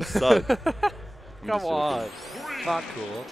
actually suck. Come on. Not cool.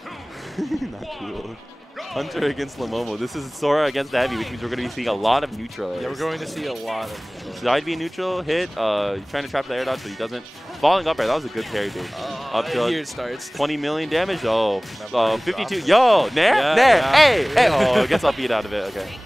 Not cool. Hunter against Llomomo. This is Sora against Abby, which means we're going to be seeing a lot of neutral airs. Yeah, we're going to see a lot of. Side B neutral hit. Uh, he's trying to trap the air dodge, but he doesn't. Falling up air. That was a good parry bait. Up Uh, tilt. here it starts. 20 million damage. Oh, Remember uh, 52. Yo, Nair, Yeah, Nair. yeah. Hey, hey. Oh, gets up beat out of it. Okay.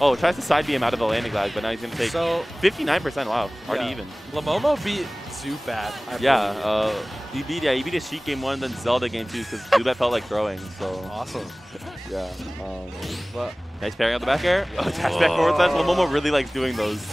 Oh, tries to side beam out of the landing lag, but now he's gonna take So 59%. Wow, already yeah. even. Llomomo beat Zubat. I Yeah, believe. uh, he beat yeah he beat a Sheik game one, then Zelda game two because Zubat felt like throwing. So awesome. yeah, um, But nice pairing on the back air. Oh, dash back forward slash. Llomomo really likes doing those.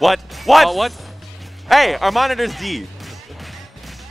What? What? Oh, what? Hey, our monitor's D.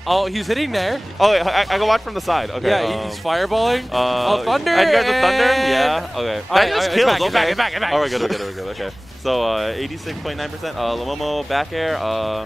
Oh, he's hitting there. Oh, wait, I, I can watch from the side. Okay. yeah, um, he's fireballing. Uh, oh, thunder. And you guys with thunder? and- Yeah. Okay. All right, that just all right, kills. back, okay. get back, get back, get back. All right, good, we're good, we're good. Okay. So uh, 86.9%. Uh, Llomomo back air. Uh,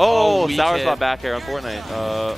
Oh, oh, Sour hit. Spot back air on Fortnite. Uh,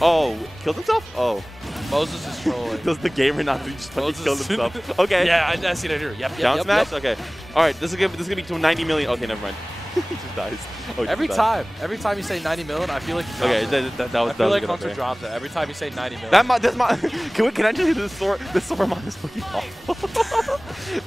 oh, killed himself? Oh. Moses is trolling. Does the gamer not just fucking Moses- kill himself? Okay. yeah, I, I see that here. Yep, yep, Down yep, smash? yep. Okay. All right, this is gonna this is gonna be to 90 million. Okay, never mind. Just dies. Oh, Every just time, every time you say 90 million, I feel like Okay, that, that, that was I feel was like Hunter dropped it every time you say 90 million. That mod, this mod, can we, can I tell you this sword, this sword mod is fucking awful.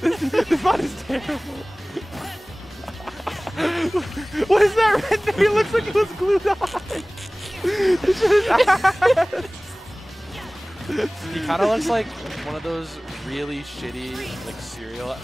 this, this mod is terrible. what is that red thing? It looks like it was glued on. he kind of looks like one of those really shitty like cereal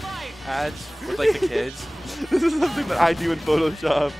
ads with like the kids. this is something that I do in Photoshop.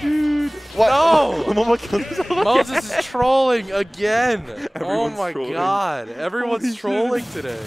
Dude. What? No! Momo killed himself again. Moses is trolling again. oh my trolling. god, everyone's Holy shit. trolling today.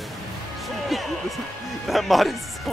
That mod is so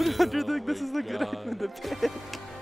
is under the, this is the oh good God. item to pick.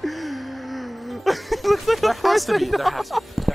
it looks like There a has to be, there has, to be a better one.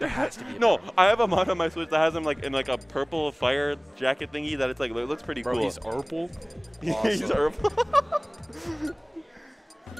There has to be. No. I have a mod on my Switch that has him like in like a purple fire jacket thingy that it's like it looks pretty bro, cool. he's purple. he's awesome. purple.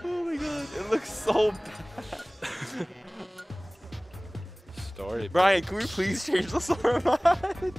oh my god, it looks so bad. Story. Brian, can we please change the Sora mod?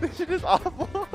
this shit is awful.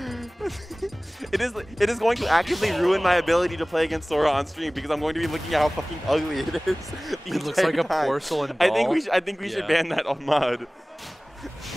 it is it is going to actively ruin my ability to play against Sora on stream because I'm going to be looking at how fucking ugly it is. It looks like entire a time. porcelain I think we should I think we should ban that on mod.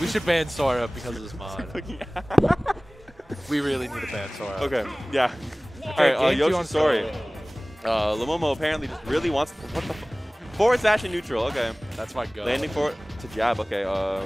We should ban Sora because of this mod. We really need to ban Sora. okay, yeah. All right, uh, Yoshi on story. Sora. Uh, Llomomo apparently just really wants what the forward slash and neutral. Okay, That's my go. landing forward to jab. Okay, uh,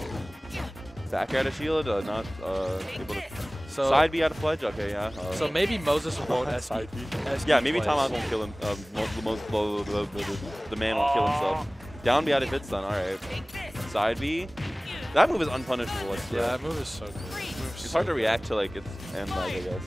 back out of shield. Uh, not uh, able to So, side B out of pledge. Okay, yeah. Uh, so maybe Moses won't SD. Side B. SD yeah, maybe plays. Thomas won't kill him. Um, most, the, man won't kill himself. Down B out of hit stun. All right. Side B. That move is unpunishable. It's, Yeah, uh, that move is so good. It's so hard to good. react to like its end lag, I guess.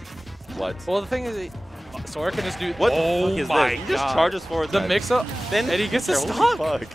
What? Well, the thing is, he- Sora can just do. What oh the fuck is my this? He just charges forward. The side. mix-up, Then and he gets a Holy stock. fuck.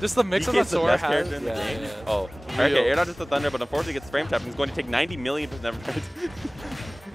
Just the mix-up DK that is the Sora best has. character in the yeah, game. yeah. Oh, Real. okay. Air dodge just the thunder, but unfortunately gets frame tapped. and He's going to take 90 million. percent- Never mind.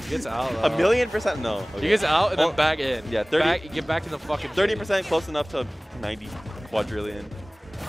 He gets out. A million percent? No. He gets out and then Oh, back in. yeah, 30 Back, get back in the fucking. Thirty percent close enough to 90 quadrillion.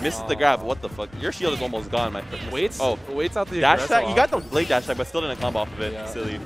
Misses the grab. What the fuck? Your shield is almost gone, my friend. Waits. Oh, waits out the dash tag. You got the late dash tag, but still didn't combo off of it. Yeah. Silly.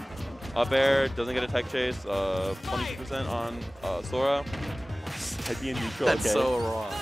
Up air doesn't get a tech chase. Uh, 22% on uh, Sora. I'd be in neutral. That's okay. so wrong.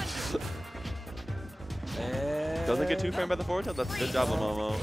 Doesn't get two frame by the forward tilt. That's a good job, Llomomo.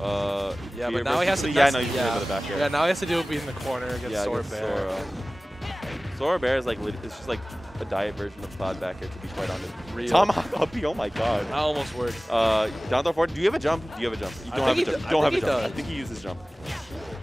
Uh, Yeah, but now he has to. Yeah, no, he's yeah. yeah. the back air. Yeah, now he has to do it in the corner against yeah, Sora Bear. Sora. Sora Bear is like it's just like a diet version of Cloud back air. To be quite honest. Real. Tomahawk up. Oh my god. That almost worked. Uh, down throw forward. Do you have a jump? Do you have a jump? You I don't have a jump. You don't I have a jump. I think he uses jump.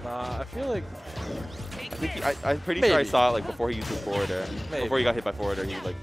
Nah, I feel like I think he, I, I'm pretty sure I saw it like before he used the forward air. Maybe. Before he got hit by forward air, he like.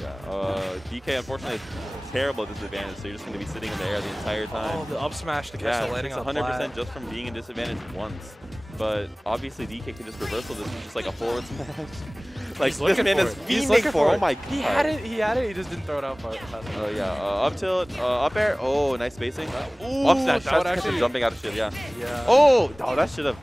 Yeah. Uh, DK unfortunately is terrible disadvantage, so you're just going to be sitting in the air the entire time. oh the up smash to catch yeah, the it landing on 100% flat. just from being in disadvantage once. But obviously DK can just reversal this just like a forward smash. like He's this looking man for is it. Fiending for. for Oh my god. He had it. He had it. He just didn't throw it out far. Oh yeah, uh, up tilt, uh, up air. Oh, nice spacing. Ooh, up smash. that Tries would to catch him actually- jumping out of shit. Yeah. Yeah. Oh, oh, that should have.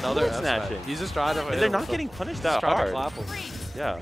another snatching. He's just trying to. And they're not with getting punished that hard. him.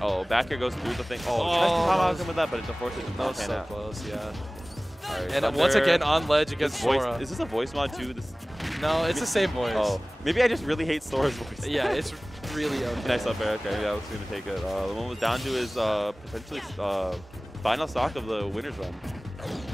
Yeah. Oh, back air goes through the thing. Oh, Oh, tries to that tomahawk was- him with that, but it's unfortunate it That does was not so out. close. Yeah. All right, And Thunder- once again on ledge this against voice, Sora. Is this a voice mod too? This. No, it's the same voice. Oh, maybe I just really hate Sora's voice. Yeah, it's really okay. Nice up air. Okay, yeah, I was going to take it. Uh, the one was down to his uh, potentially uh, final stock of the winner's run.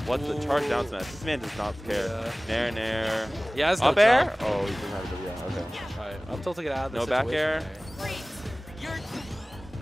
What the charge down smash? This man does not care. Yeah. Nair, nair. He has no Up air? jump. Oh, he doesn't have it. Yeah, okay. Alright, I'm tilting it out of the No back air? there.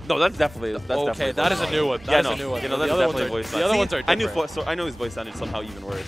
No, that's definitely that's Okay, definitely that is a new one. That yeah, is no, a new one. You know, The that's other ones definitely are- voice the other See, ones are I knew, different. so I know his voice sounded somehow even worse.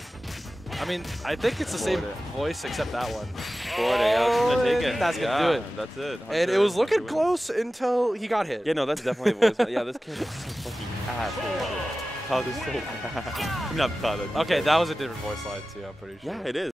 I mean, I think it's the same voice except that one. Forward air, yeah, that's gonna take it. That's gonna yeah, do it. That's it. And it was looking Hunter close wins. until he got hit. Yeah, no, that's definitely a voice. Yeah, this kid is so fucking ass. Holy shit. Is so bad. I'm not proud of Okay, that was a different voice line too. I'm pretty sure. Yeah, it is.